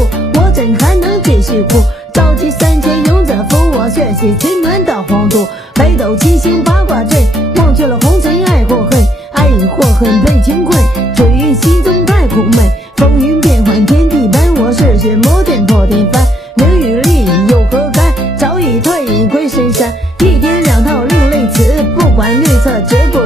我怎还能继续哭？召集三千勇者扶我血洗秦门的黄土，北斗七星八卦阵，忘却了红尘爱或恨，爱与或恨被情困，只因心中太苦闷。风云变幻天地奔，我嗜血魔剑破天翻，名与利又何干？早已退隐归深山，一天两套另类词，不管绿测结果。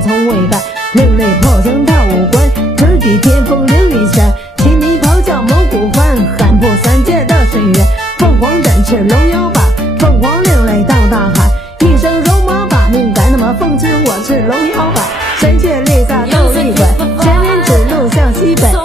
从未败。另类破声踏五关，直抵巅峰凌云山。秦泥咆哮猛虎翻，喊破三界的深渊。凤凰展翅龙腰板，凤凰另类到大海。一生戎马把命改，那么奉旨我是龙腰板。神仙猎杀斗立稳，前面指路向西北。